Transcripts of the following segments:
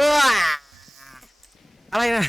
อ้าอะไรนะ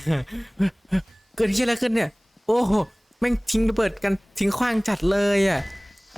เกิดที่อะไรขึ้นเนี่ย โอ้โหแม่งทิ้งระเบิดกันทิ้งขว้างจัดเลยอะ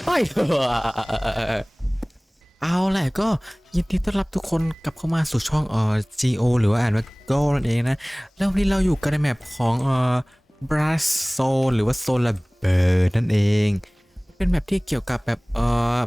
โอ้ยเอาแหละก็ยินดีต้อนรับทุกคนกลับเข้ามาสู่ช่องเอ่อ GO หรือว่าอ่านว่า Go นั่นเองนะ แล้ววันนี้เราอยู่กันในแมปของเอ่อ Brass Zone หรือว่า Solar Bird นั่นเอง เป็นแมปที่เกี่ยวกับแบบเอ่อ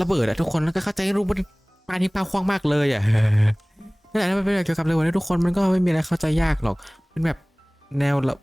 ระเบิดอะทุกคนแล้วก็เข้าใจรู้มันปาที่ปาคว้างมากเลยอะ นั่นแหละมันเป็นแบบเกี่ยวกับเระเบิดนะทุกคนมันก็ไม่มีอะไรเข้าใจยากหรอก เป็นแบบแนวละ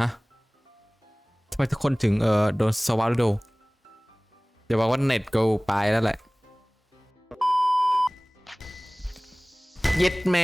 ฮะทำไมทุกคนถึงเอ่อโดนสวาโดเดี๋ยวบอกว่าเน็ตกูไปแล้วแหละเย็ดแม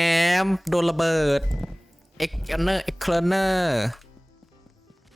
มโดนระเบิดเอ็กเนอร์เอ็กเคลเนอร์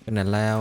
เป็นนั้นแล้ว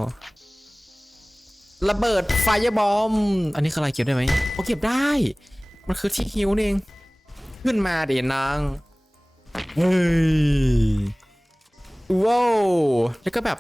ระเบิดไฟบอม อันนี้คืออะไรเก็บได้ไหมโอเก็บได้ มันคือที่ฮิวนี่เอง ขึ้นมาดินางเฮ้ยว้าวแล้วก็แบบ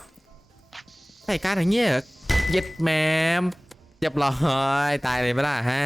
ใส่การอย่างเงี้ยเหรอเย็ดแมมเรียบร้อยตายเลยไหมล่ะฮะ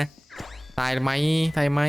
ตายไหมตายไหม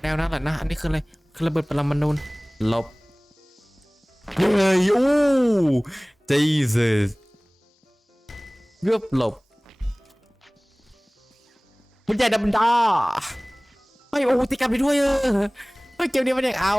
แนวนั้นแหละนะอันนี้คืออะไรคือระเบิดปรมาณูหลบเฮ้ยอู้ Jesus เกือบหลบมันใหญ่ดับดา ฮ้ยโอ้โหตีกลับไปด้วยเออเฮ้ยเกมนี้มันอยากเอา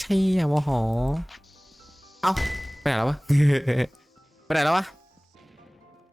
ใช่อะโมโหเอาไปไหนแล้ววะไปไหนแล้ววะ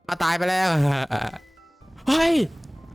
มาตายไปแล้วเฮ้ย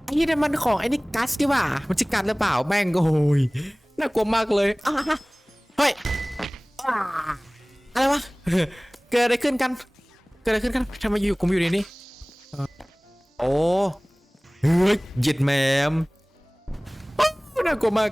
ไอ้นี่มันของไอ้นี่กัสดีว่ามันจะกัดหรือเปล่าแม่งโอ้ยน่ากลัวมากเลยเฮ้ยอะไรวะเกิดอะไรขึ้นกัน เกิดอะไรขึ้นกันทำไมอยู่ผมอยู่ในนี้เอ่โอ้เฮ้ยหย็ดแมม น่ากลัวมาก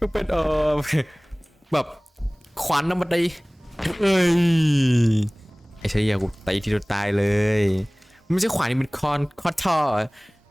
มันเป็นเออแบบขวานน้ำมันดีเอ้ยไอ้เชี่ยกูตีทีเดียวตายเลยมันไม่ใช่ขวานนี่มันคอนคอนทอ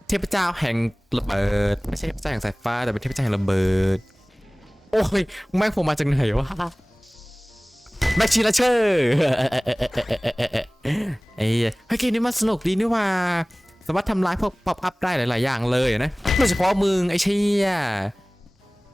เทพเจ้าแห่งระเบิดไม่ใช่เทพเจ้าแห่งสายฟ้าแต่เป็นเทพเจ้าแห่งระเบิด โอ้ยแม่งผมมาจากไหนวะแม็กชีลาเชอร์ไอ้เหี้ยเฮ้ยเกมนี้มันสนุกดีนี่ว่า สามารถทำลายพวกป๊อปอัพได้หลาย ๆ อย่างเลยนะไม่เฉพาะมึงไอ้เชี่ย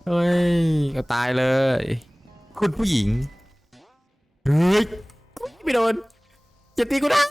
เฮ้ยเอาตายเลย คุณผู้หญิงเฮ้ยไม่โดนอย่าตีกูนะ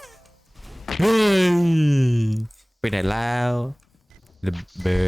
เฮ้ยไปไหนแล้วระเบิ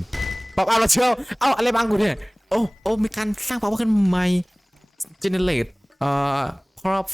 ดป๊อปเอาละเชียวเอาอะไรบ้างกูเนี่ยโอ้โอ้มีการสร้างป๊อปอัพขึ้นใหม่ generate เอ่อ prop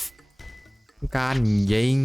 การยิง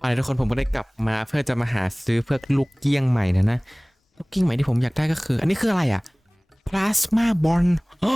อะไรทุกคนผมก็ได้กลับมาเพื่อจะมาหาซื้อเพื่อลูกเกี้ยงใหม่นะนะลูกเกี้ยงใหม่ที่ผมอยากได้ก็คือ อันนี้คืออะไรอะ plasma ball โอ้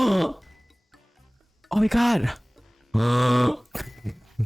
oh my god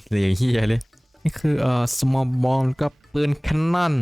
เสียงเฮียเลย นี่คือเอ่อ small ball ก็ปืนแคนนอน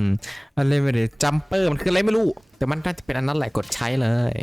อะไรไม่ได้จัมเปอร์มันคืออะไรไม่รู้ แต่มันน่าจะเป็นอันนั้นแหละกดใช้เลย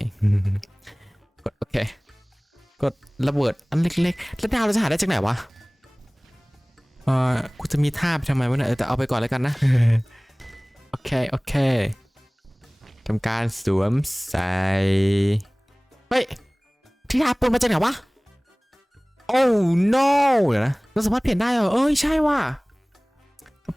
กดโอเค กดระเบิดอันเล็กๆ แล้วดาวเราจะหาได้จากไหนวะ เอ่อกูจะมีท่าไปทำไมวะเนี่ยเออแต่เอาไปก่อนแล้วกันนะ โอเค โอเคทำการสวมใส่ เฮ้ย ที่ทาปนมาจากไหนวะ โอ้ no เดี๋ยวนะเราสามารถเปลี่ยนได้เหรอ เอ้ย ใช่ว่ะ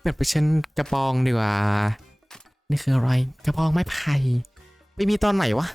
เปลี่ยนไปเช่นกระปองดีกว่า นี่คืออะไร กระปองไม้ไผ่ไม่มีตอนไหนวะ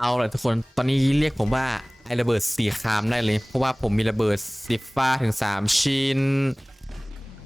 เอาเลยทุกคน ตอนนี้เรียกผมว่า ไอระเบิดสีครามได้เลย เพราะว่าผมมีระเบิดสีฟ้าถึง 3 ชิ้น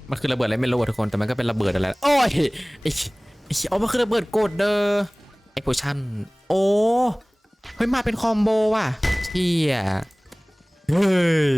มันคือระเบิดอะไรไม่รู้ทุกคน แต่มันก็เป็นระเบิดอะไร โอ้ยไอ้ไอ้เอามันคือระเบิดโกดเดอร์ไอโพชั่น โอ้ เฮ้ย มาเป็นคอมโบว่ะเชี่ยเฮ้ย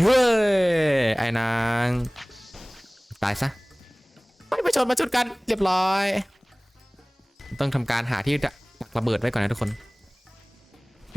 เฮ้ย ไอ้นาง ตายซะไม่ไปชนมาจุดกันเรียบร้อย ต้องทำการหาที่ดักระเบิดไว้ก่อนนะทุกคน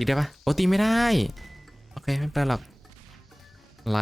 ตีได้ปะโอ้ตีไม่ได้ โอเคไม่เป็นไรหรอกอะไร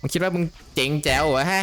มึงคิดว่ามึงเจ๋งแจ๋วเหรอฮะ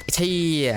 ไอ้เชี่ย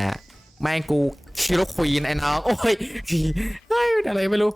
แม่งกูคิโรควีนไอ้น้องโอ้ยเฮ้ยเป็นอะไรไม่รู้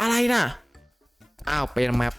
อะไรน่ะ อ้าวเป็นแมป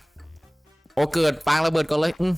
โอเกิดปางระเบิดก่อนเลยอืม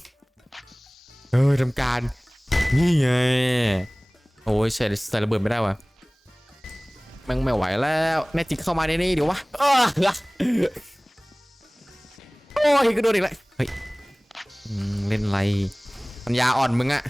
เออทำการนี่ไงโอ้ยใส่ใส่ระเบิดไม่ได้วะแมันไม่ไหวแล้วแน่จริงเข้ามาในนี่เดี๋ยววะ โอ้ยก็โดนอีกแล้วเฮ้ยอืมเล่นอะไรปัญญาอ่อนมึงอะ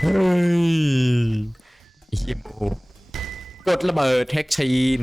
เฮ้ยไอ้เหี้ยโมกดระเบิดเทคชีน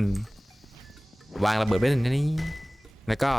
วางระเบิดไว้ตรงนี้แล้วก็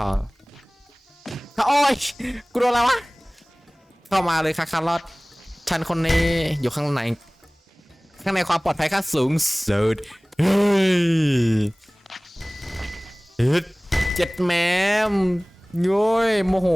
โอ้ยกูโดนอะไรวะเข้ามาเลยค่ะคาร์ลอตฉันคนนี้อยู่ข้างในข้างในความปลอดภัยค่าสูงสุดเฮ้ยฮึดเจ็ดแมม โย้ยโมโห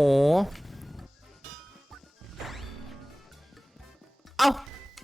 เอ้า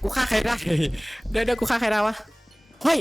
กูฆ่าใครได้ เดี๋ยวเดี๋ยวกูฆ่าใครได้วะ เฮ้ย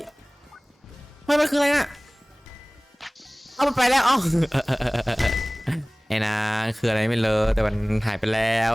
เฮ้ยมันคืออะไรน่ะ เอามันไปแล้ว เอ้า ไอ้นางคืออะไรไม่เลอแต่มันหายไปแล้ว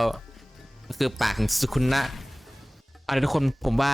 ก็คือปากของสุคุณนะเอาละทุกคนผมว่า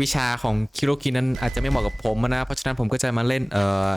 วิชาของคิโรกินั้นอาจจะไม่เหมาะกับผมนะ เพราะฉะนั้นผมก็จะมาเล่นเอ่อ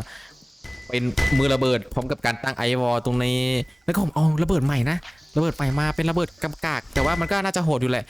เป็นมือระเบิดพร้อมกับการตั้งไอวอลตรงนี้แล้วก็ผมเอาระเบิดใหม่นะระเบิดใหม่มาเป็นระเบิดกำกาก แต่ว่ามันก็น่าจะโหดอยู่แหละ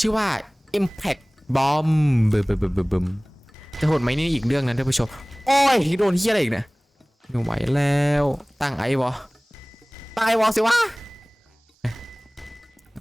ชื่อว่า Impact Bomb บึมบึมบึมบึมบึมจะโหดไหมนี่อีกเรื่องนะท่านผู้ชมโอ้ยโดนเฮียอะไรอีกเนี่ยไม่ไหวแล้วตั้งไอวอลตั้งไอวอลสิวะ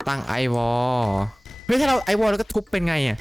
ตั้งไอวอลเฮ้ยถ้าเราไอวอลแล้วก็ทุบเป็นไงอะ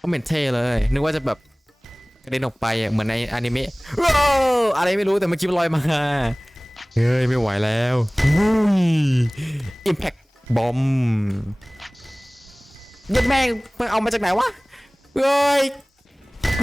ก็เหม็นเท่เลย นึกว่าจะแบบ กระเด็นออกไปอะเหมือนในอนิเมะว้าวอะไรไม่รู้แต่เมื่อกี้มันลอยมาเฮ้ยไม่ไหวแล้วอิมแพคบอมยัดแม่งมันเอามาจากไหนวะเฮ้ย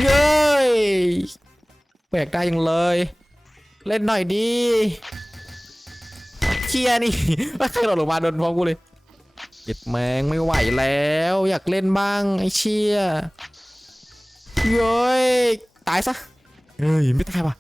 เฮ้ยแปลกได้ยังเลย เล่นหน่อยดีเคียนี่ไม่เคยหล่นลงมาโดนพร้อมกูเลยเจ็ดแมงไม่ไหวแล้ว อยากเล่นบ้างไอ้เชี่ย เฮ้ยตายซะเฮ้ยไม่ตายว่ะ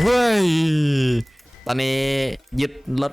เฮ้ยตอนนี้ยึดรถ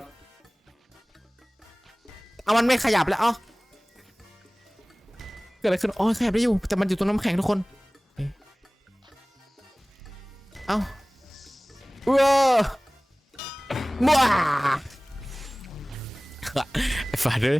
เอามันไม่ขยับแล้วเอ้าเกิดอะไรขึ้นอ๋อขยับได้อยู่แต่มันอยู่ตรงน้ำแข็งทุกคนเอ้าว้ามัวไอ้ฝาดเลย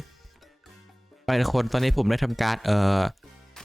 ไปทุกคนตอนนี้ผมได้ทำการเอ่อ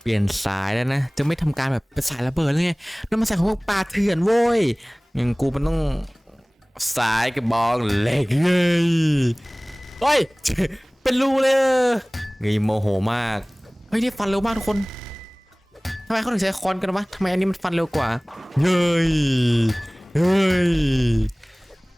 เปลี่ยนสายแล้วนะ จะไม่ทำการแบบเป็นสายระเบิดแล้วไงนั่นมันสายของพวกปลาเถื่อนโว้ยอย่างกูมันต้องสายกระบอกเหล็กเลยเฮ้ยเป็นรูเลยเงยโมโหมาก เฮ้ยนี่ฟันเร็วมากทุกคนทำไมเขาถึงใช้คอนกันวะทำไมอันนี้มันฟันเร็วกว่าเฮ้ยเฮ้ย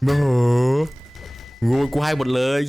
โมโหงูกูให้หมดเลย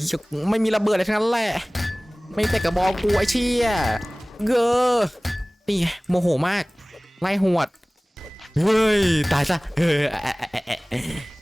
ไม่มีระเบิดอะไรทั้งนั้นแหละ ไม่แต่กระบอกกูไอ้เชี่ย เกอนี่ไงโมโหมาก ไล่หวด เฮ้ย ตายซะเฮ้ย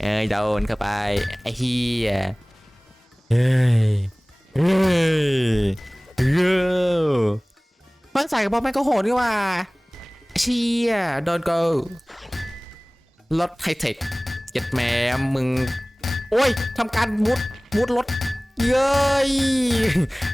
เอ้ยโดนเข้าไป ไอ้เฮียเฮ้ย เฮ้ยเฮ้ยมันใส่กระบอกแม่ก็โหดนี่ว่าเชียโดนกูรถไฮเทคเจ็ดแหมมึง โอ้ยทำการมุดมุดรถเย้ย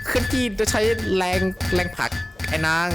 ขึ้นที่จะใช้แรงแรงผลัก ไอ้นาง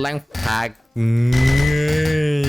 แรงผลักเย้ย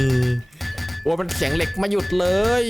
โอ้ยมันเสียงเหล็กมาหยุดเลย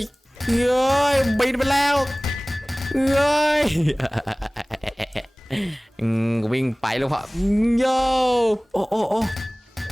เย้ยบินไปแล้วเย้ยอืมวิ่งไปแล้วพอโย่โอ้โอ้โอ้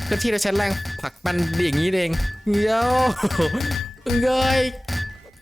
ก็ที่เราใช้แรงผลักมันดีอย่างนี้เองโย่เย้ย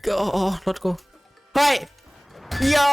ก็โอ้โอ้รถกูเฮ้ยโย่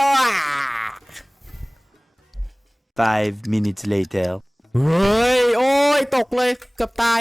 Five minutes later. เฮ้ย โอ้ย ตกเลยเกือบตาย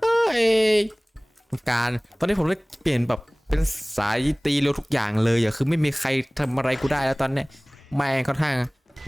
เฮ้ยการ ตอนนี้ผมเลยเปลี่ยนแบบเป็นสายตีเร็วทุกอย่างเลยอะคือไม่มีใครทำอะไรกูได้แล้วตอนเนี้ยแม่งค่อนข้าง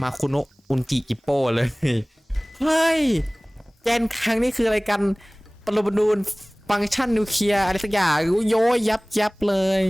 มาคุโนะอุนจิอิโป้เลย เฮ้ย แกนครั้งนี่คืออะไรกันปรมาณูฟังก์ชันนิวเคลียร์อะไรสักอย่างโยยับยับเลย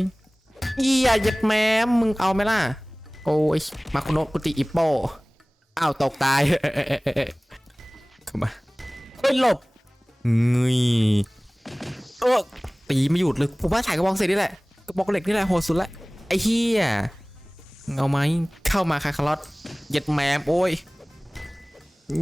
เอียยัดแม้มมึงเอาไหมล่ะ โอ้ยมาคุโนะกุติอิโป้ อ้าวตกตายเข้ามาเฮ้ยหลบงุยเออตีไม่หยุดเลยผมว่าถ่ายกระบอกเสร็จนี่แหละกระบอกเหล็กนี่แหละโหดสุดละไอ้เฮียเอาไหมเข้ามาคาคาร์ลอตเหย็ดแมมโอ้ย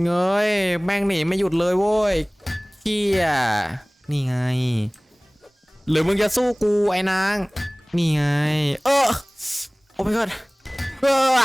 เงยแม่งหนีไม่หยุดเลยโว้ยเฮียนี่ไง หรือมึงจะสู้กูไอ้นาง นี่ไง เออโอ้ my god เออ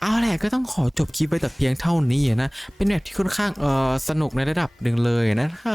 เอาแหละก็ต้องขอจบคลิปไว้แต่เพียงเท่านี้นะ เป็นแบบที่ค่อนข้างเออสนุกในระดับหนึ่งเลยนะ ถ้า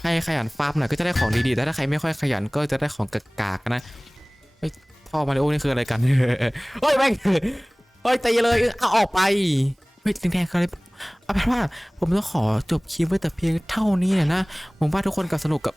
ใครขยันฟาร์มหน่อยก็จะได้ของดีๆแต่ถ้าใครไม่ค่อยขยันก็จะได้ของกากๆนะเฮ้ยท่อมาริโอนี่คืออะไรกันเฮ้ยแม่งเฮ้ยตีเลยเอาออกไปเฮ้ยแดงๆคืออะไรเอาเป็นว่าผมต้องขอจบคลิปไว้แต่เพียงเท่านี้นะนะผมว่าทุกคนก็สนุกกับ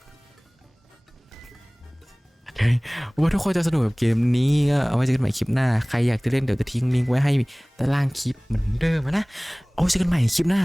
ว่าทุกคนจะสนุกกับเกมนี้ก็เอาไว้เจอกันใหม่คลิปหน้า ใครอยากจะเล่นเดี๋ยวจะทิ้งลิงก์ไว้ให้ด้านล่างคลิปเหมือนเดิมนะ เอาไว้เจอกันใหม่คลิปหน้า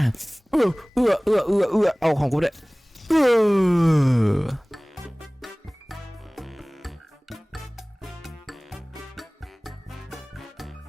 เออเออเออเออเออเอาของกูด้วยเออ